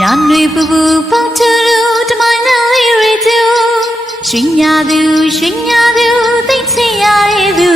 ညာနွေပူပူပေါင်းထူလူတမန်နာလေးရီသူရှင်ညာသူရှင်ညာသူသိချင်ရတဲ့သူ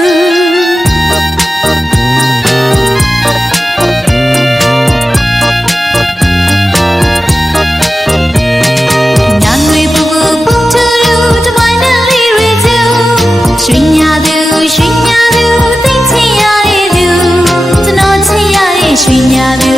ရှင်ညာသူ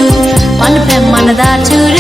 မန္တပမန္တသာသူ